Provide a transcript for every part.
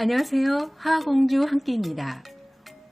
안녕하세요. 하공주 한끼입니다.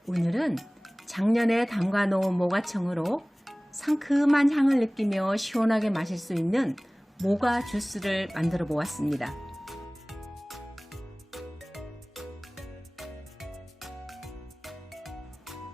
오늘은 작년에 담가 놓은 모가청으로 상큼한 향을 느끼며 시원하게 마실 수 있는 모가 주스를 만들어 보았습니다.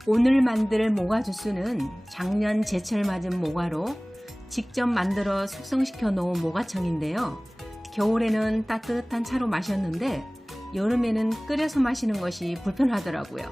오늘 만들 모가 주스는 작년 제철 맞은 모가로 직접 만들어 숙성시켜 놓은 모가청인데요. 겨울에는 따뜻한 차로 마셨는데 여름에는 끓여서 마시는 것이 불편하더라고요.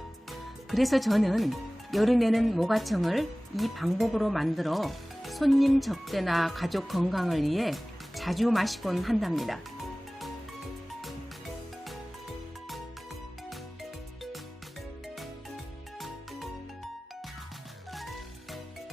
그래서 저는 여름에는 모가청을 이 방법으로 만들어 손님 접대나 가족 건강을 위해 자주 마시곤 한답니다.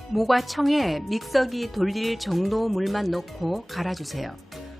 모과청에 믹서기 돌릴 정도 물만 넣고 갈아주세요.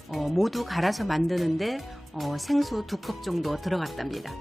어, 모두 갈아서 만드는데 어, 생수 두 컵 정도 들어갔답니다.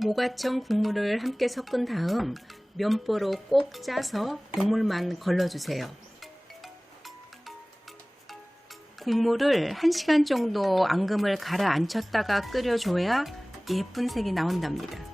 모과청 국물을 함께 섞은 다음 면보로 꼭 짜서 국물만 걸러주세요. 국물을 1시간 정도 앙금을 가라앉혔다가 끓여줘야 예쁜 색이 나온답니다.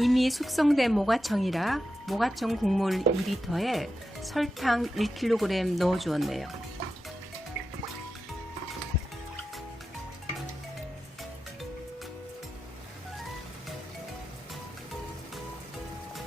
이미 숙성된 모가청이라 모가청 국물 2리터에 설탕 1kg 넣어 주었네요.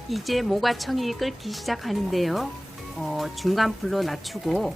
이제 모가청이 끓기 시작하는데요. 어, 중간 불로 낮추고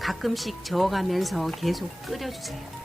가끔씩 저어가면서 계속 끓여주세요.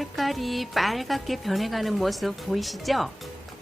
색깔이 빨갛게 변해가는 모습 보이시죠?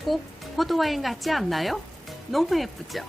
꼭 포도와인 같지 않나요? 너무 예쁘죠?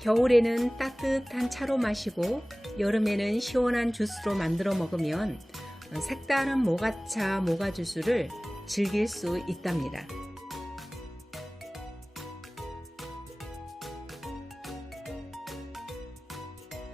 겨울에는 따뜻한 차로 마시고 여름에는 시원한 주스로 만들어 먹으면 색다른 모가차 모가 주스를 즐길 수 있답니다.